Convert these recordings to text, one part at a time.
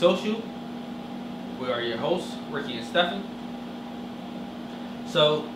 Social. We are your hosts, Ricky and Stefan. So,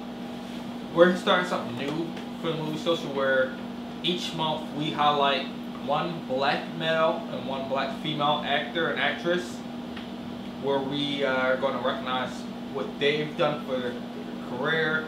we're starting something new for the Movie Social where each month we highlight one black male and one black female actor and actress where we are going to recognize what they've done for their career,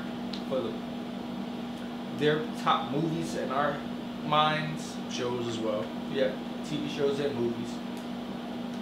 for the, their top movies in our minds. Shows as well. Yeah, TV shows and movies.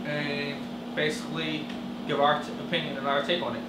And basically give our opinion and our take on it.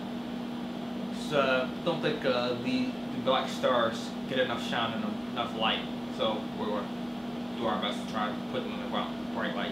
So don't think uh, the, the black stars get enough shine and enough light. So we're going to do our best to try to put them in the bright light.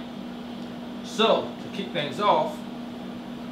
So to kick things off,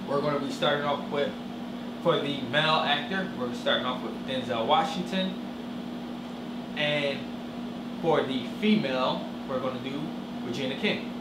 we're going to be starting off with for the male actor. We're starting off with Denzel Washington, and for the female, we're going to do Regina King.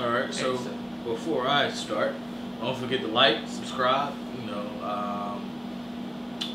All right. So And before I start, don't forget to like, subscribe. You know, um,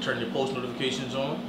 turn your post notifications on,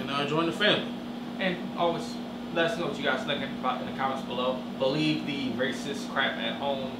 and uh, join the family. And always let us know what you guys think about in the comments below. Believe the racist crap at home.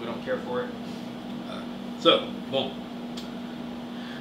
We don't care for it. So, boom.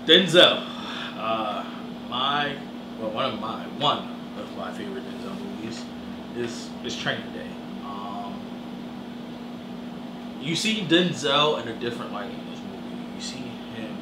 Denzel. Uh, my, well, one of my, one of my favorite Denzel movies is is Training Day. Um, you see Denzel in a different light in this movie. You see him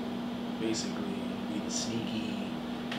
basically be the sneaky,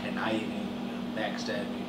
conniving, backstabbing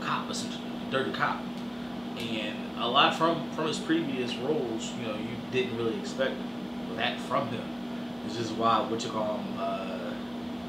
cop, essentially, dirty cop. And a lot from from his previous roles, you know, you didn't really expect that from him. This is why what you call him uh,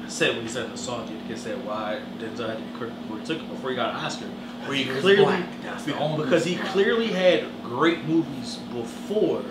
said when he said in the song, the kid said why Denzel had to be critical before he took it before he got an Oscar. Where he clearly black. That's the only because he clearly had great movies before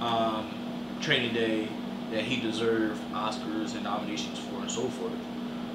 um, Training Day that he deserved Oscars and nominations for and so forth.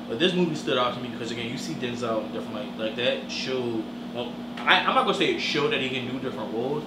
But this movie stood out to me because again, you see Denzel different like that showed. Well, I, I'm not gonna say it showed that he can do different roles.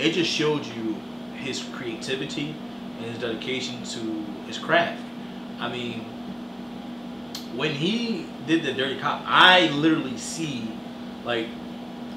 It just showed you his creativity and his dedication to his craft. I mean, when he did the Dirty Cop, I literally see like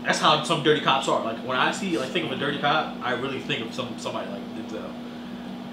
that's how some dirty cops are. Like when I see like think of a dirty cop, I really think of some somebody like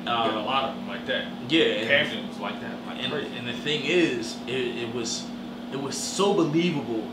Yeah, a Um, lot of them like that. yeah, Camden was like that. Like and, and the thing is, it, it was it was so believable,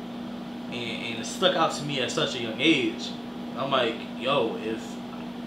and, and it stuck out to me at such a young age. I'm like, yo, if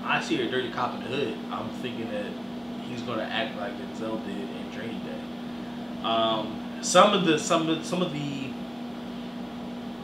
I see a dirty cop in the hood, I'm thinking that he's gonna act like Denzel did in Training Day. Um, some of the some of some of the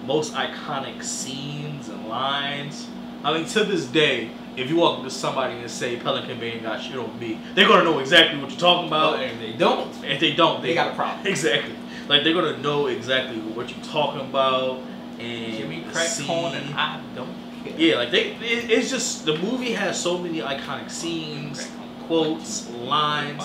most iconic scenes and lines. I mean, to this day, if you walk up to somebody and say Pelican Bay and got shit on me, they're gonna know exactly what you're talking Well, about. if they don't, If they don't, they got a problem. Exactly. Like they're gonna know exactly what you're talking about and me crack corn and I don't care. Yeah, like they. It, it's just the movie has so many iconic scenes, quotes, lines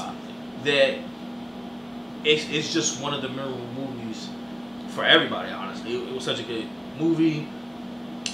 that it's, it's just one of the memorable movies for everybody. Honestly, it, it was such a good movie.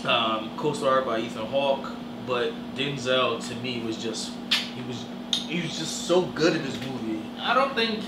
Um, co-starred by Ethan Hawke, but Denzel to me was just he was he was just so good in this movie. I don't think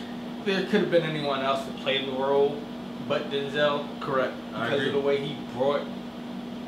there could have been anyone else that played the role but Denzel Correct. I because of the way he brought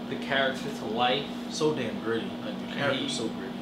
the character to life. So damn gritty. Like the character was so gritty.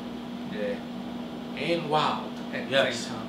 Yeah. And wild at the same time.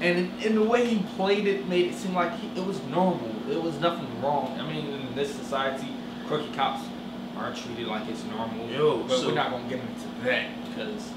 And in, in the way he played it made it seem like he, it was normal. It was nothing wrong. I mean, in this society, crooked cops are treated like it's normal. Yo, but so- we're not gonna get into that because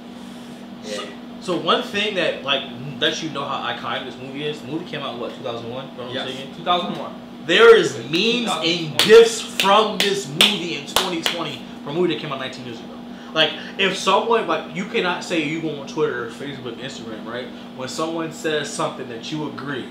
yeah. So, so one thing that like lets you know how iconic this movie is. The movie came out what 2001. If yes, 2001. There is memes and gifs from this movie in 2020 from a movie that came out 19 years ago. Like if someone like you cannot say you go on Twitter, Facebook, Instagram, right? When someone says something that you agree,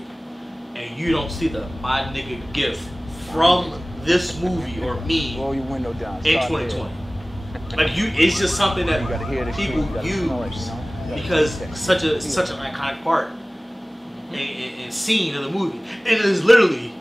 and you don't see the my nigga gif from this movie or me Roll your window down. in 2020. Like you, it's just something that You gotta hear the shit, people you use it, you know? Because such a such an iconic part and, and, and scene of the movie. And it is literally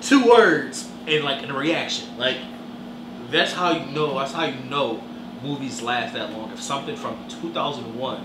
two words and like a reaction. Like that's how you know. That's how you know movies last that long. If something from 2001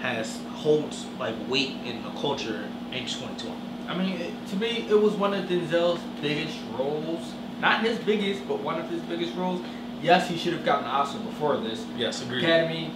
has holds like weight in the culture in 2020. I mean, it, to me, it was one of Denzel's biggest roles. Not his biggest, but one of his biggest roles. Yes, he should have gotten an Oscar before this. Yes, agreed. Academy,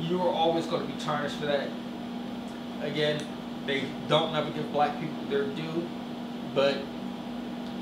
you're always going to be tarnished for that. Again, they don't never give black people their due, but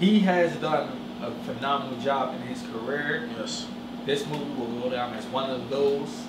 he has done a phenomenal job in his career. Yes. This movie will go down as one of those.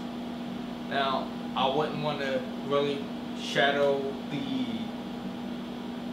Now, I wouldn't want to really shadow the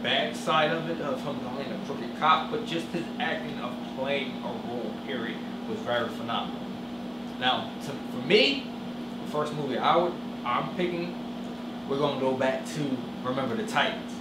bad side of it of him playing a crooked cop, but just his acting of playing a role, period, was very phenomenal. Now, to, for me, the first movie I would I'm picking, we're gonna go back to Remember the Titans.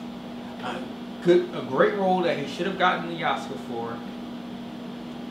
Good, a great role that he should have gotten the Oscar for.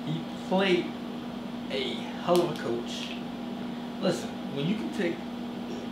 He played a hell of a coach. Listen, when you can take,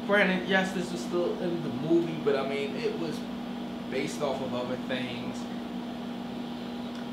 granted, yes, this was still in the movie, but I mean, it was based off of other things.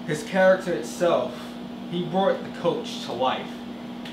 His character itself, he brought the coach to life.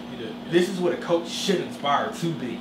He did. This is what a coach should inspire to be.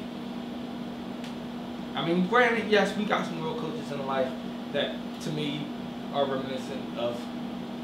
I mean, granted, yes, we got some real coaches in life that, to me, are reminiscent of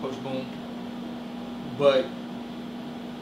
Coach Boone. But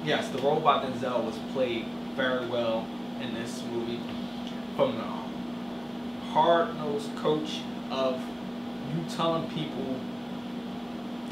yes, the role by Denzel was played very well in this movie. From the hard-nosed coach of you telling people,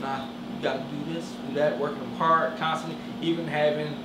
nah, you gotta do this, do that, working them hard constantly, even having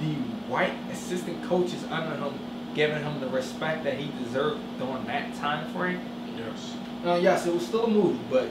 the white assistant coaches under him giving him the respect that he deserved during that time frame. Yes. Uh, yes, it was still a movie, but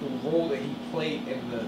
the role that he played and the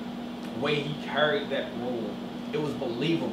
way he carried that role, it was believable.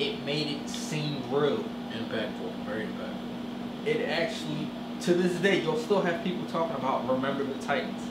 It made it seem real. Impactful. Very impactful. It actually, to this day, you'll still have people talking about Remember the Titans.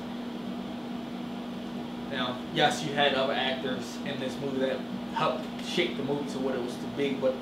Now, yes, you had other actors in this movie that helped shape the movie to what it was to be, but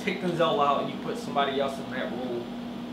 take Denzel out and you put somebody else in that role,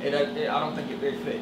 it, it I don't think it, they fit.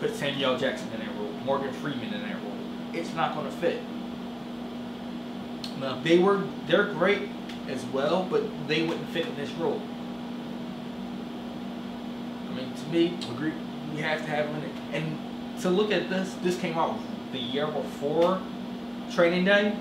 Put Samuel Jackson in that role, Morgan Freeman in that role. It's not going to fit. Now they were they're great as well, but they wouldn't fit in this role. I mean, to me, Agreed. We have to have him in it. And to look at this, this came out the year before Training Day,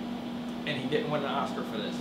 and he didn't win an Oscar for this.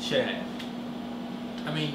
Should have. I mean,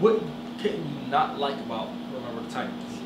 what can you not like about Remember the Titans? It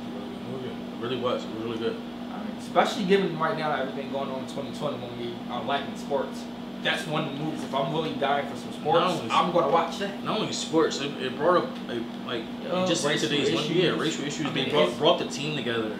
really movie. It really was. It was really good. I mean, especially given right now everything going on in 2020 when we are lacking sports. That's one of the movies. If I'm really dying for some sports, No, I'm gonna watch that. Not only sports, it, it brought up a, like Uh, just in racial today's one, issues. yeah, racial issues. I they brought, brought the team together,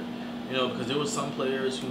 you know, because there was some players who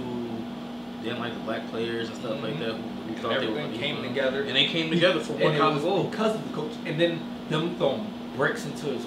didn't like the black players and stuff like Mhm. that. Who, who thought they were came together. and they came together for one common goal. because of the coach. And then them throwing bricks into his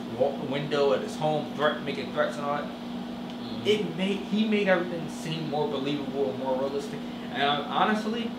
window at his home, threat, making threats and all that. Mhm. It made he made everything seem more believable and more realistic. And I, honestly,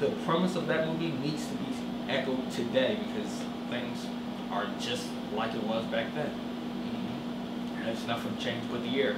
the premise of that movie needs to be echoed today because things are just like it was back then. Mhm. There's nothing changed but the year,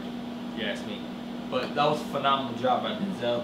if you ask me. But that was a phenomenal job by Denzel.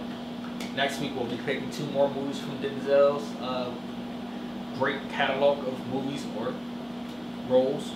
Next week we'll be picking two more movies from Denzel's uh, great catalog of movies or roles.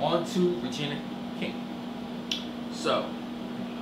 On to Regina King. So,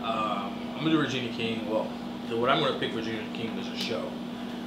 um, I'm gonna do Regina King. Well, the, what I'm gonna pick for Regina King is a show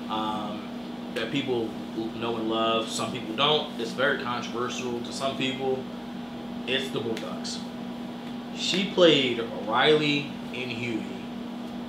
um, that people know and love. Some people don't. It's very controversial to some people. It's the Boondocks. She played Riley and Huey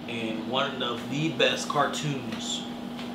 in one of the best cartoons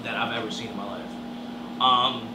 that I've ever seen in my life. Um,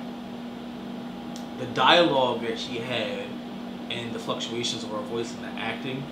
the dialogue that she had and the fluctuations of her voice and the acting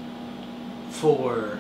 for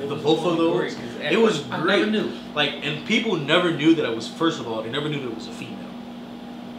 It The both of those, great it was I great. never knew. like and people never knew that it was first of all they never knew that it was a female.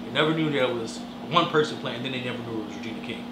They never knew that it was one person playing then they never knew it was regina king.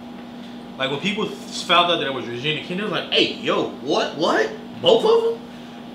Like when people found out that it was regina king they were like hey yo what what? Both of them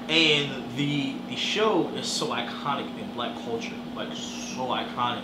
and the the show is so iconic in black culture like so iconic.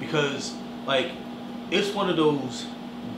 Because like it's one of those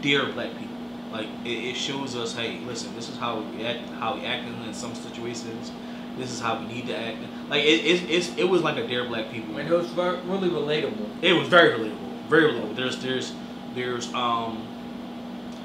dear black people like it, it shows us hey listen this is how we act how we act in some situations this is how we need to act like it, it, it's, it was like a dare black people And it was really relatable. it was very relatable very relatable there's there's there's um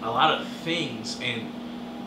a lot of things and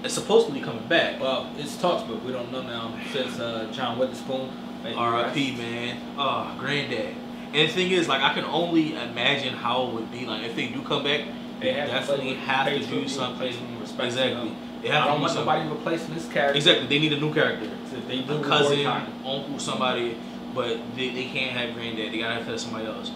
it's supposedly coming back Well, it's talks, but we don't know now since uh, John Witherspoon. R.I.P. man. Oh, granddad. And the thing is, like, I can only imagine how it would be like if they do come back. They, have definitely to have to do something. pay some respect to Exactly. They have to don't do want something. nobody replacing this character. Exactly. They need a new character. So if they do a cousin, uncle, somebody, but they, they can't have granddad. They gotta have somebody else.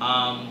Um,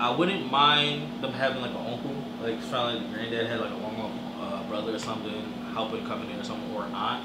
I wouldn't mind them having like an uncle, like of like granddad had like a long uh, brother or something, helping coming in or something, or aunt,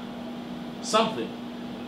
something.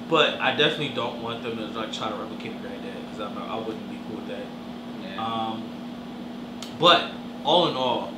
But I definitely don't want them to like try to replicate granddad because I I wouldn't be cool with that. yeah. Um, but all in all,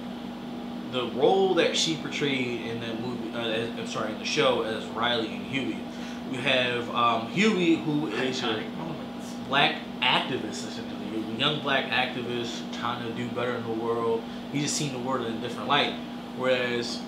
the role that she portrayed in that movie, uh, as, I'm sorry, in the show as Riley and Huey, you have um, Huey, who is moments. black activist, essentially, a young black activist trying to do better in the world. He's just seen the world in a different light. Whereas,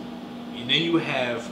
and then you have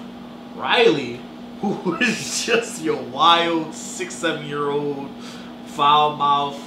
Riley, who is just your wild six, seven year old, foul mouth,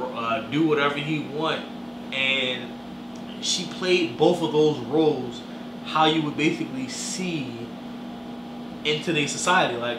uh, do whatever he want, and she played both of those roles how you would basically see in today's society. Like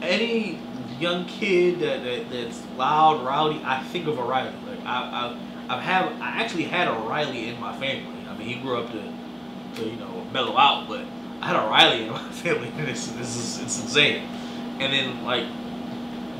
any young kid that, that that's loud, rowdy, I think of a Riley. Like I, I I've had I actually had a Riley in my family. I mean, he grew up to to you know mellow out, but I had a Riley in my family. And this this is it's insane. And then like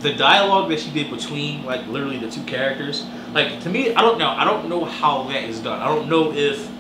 the dialogue that she did between like literally the two characters, like to me, I don't know. I don't know how that is done. I don't know if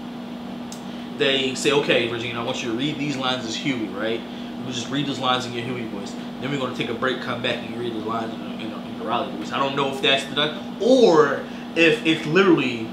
they say, okay, Regina, I want you to read these lines as Huey, right? You just read those lines in your Huey voice. Then we're gonna take a break, come back, and you read the lines in, in, in your Riley voice. I don't know if that's done, or if it's literally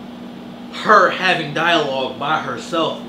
her having dialogue by herself.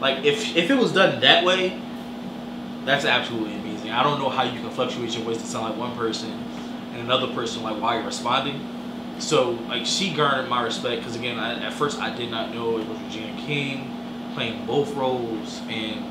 Like if if it was done that way, that's absolutely amazing. I don't know how you can fluctuate your voice to sound like one person another person like while you're responding. So like she garnered my respect because again, I, at first I did not know it was Regina King playing both roles, and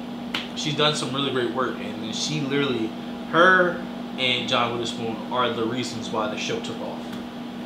she's done some really great work. And then she literally, her and John Witherspoon are the reasons why the show took off.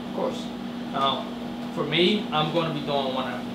Of course. Um, for me, I'm going to be doing one of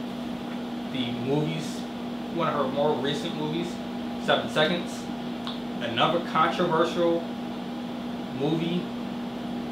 the movies, one of her more recent movies, Seven Seconds. Another controversial movie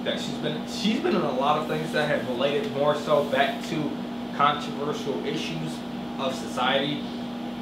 that she's been she's been in a lot of things that have related more so back to controversial issues of society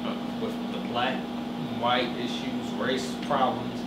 uh, with the black and white issues, race problems,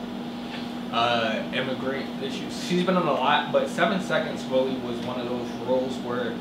uh, immigrant issues. She's been in a lot, but Seven Seconds really was one of those roles where,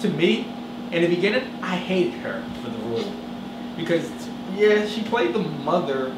to me, in the beginning, I hated her for the role because yeah, she played the mother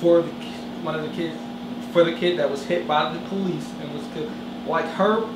for the, one of the kids for the kid that was hit by the police and was killed. Like her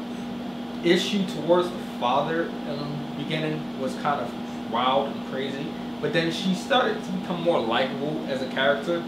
issue towards the father in the beginning was kind of wild and crazy, but then she started to become more likable as a character,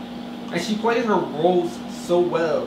and she played her roles so well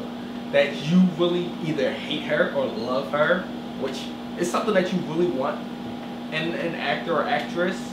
that you really either hate her or love her, which is something that you really want in an actor or actress.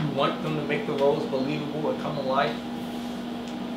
You want them to make the roles believable and come to life.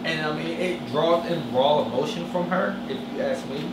And I mean, it draws in raw emotion from her, if you ask me.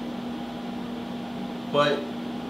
But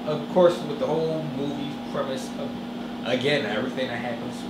of course, with the whole movie premise of again everything that happens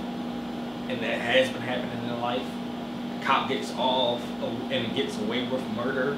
and that has been happening in life, cop gets off and gets away with murder,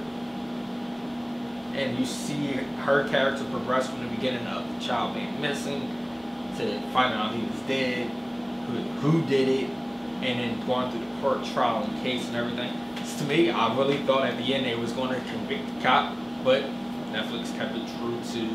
and you see her character progress from the beginning of the child being missing to finding out he was dead, who who did it, and then going through the court trial and case and everything. To me, I really thought at the end they was going to convict the cop, but Netflix kept it true to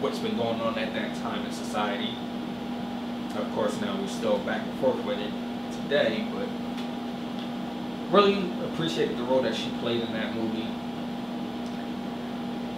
what's been going on at that time in society. Of course, now we're still back and forth with it today, but really appreciated the role that she played in that movie.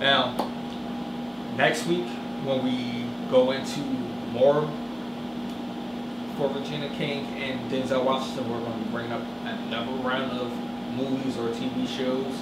Now, next week when we go into more for Regina King and Denzel Washington, we're going to be bringing up another round of movies or TV shows.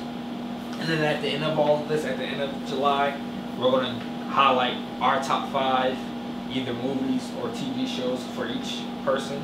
And then at the end of all of this, at the end of July, we're going to highlight our top five, either movies or TV shows for each person,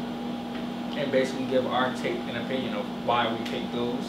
and basically give our take and opinion of why we picked those.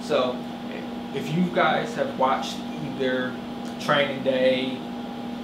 So, if you guys have watched either Training Day,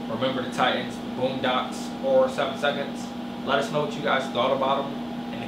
Remember the Titans, Boondocks, or Seven Seconds, let us know what you guys thought about them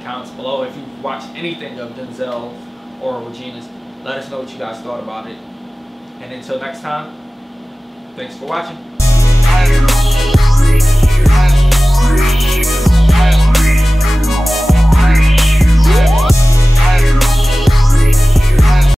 comments below. If you've watched anything of Denzel or Regina's, let us know what you guys thought about it. And until next time, thanks for watching.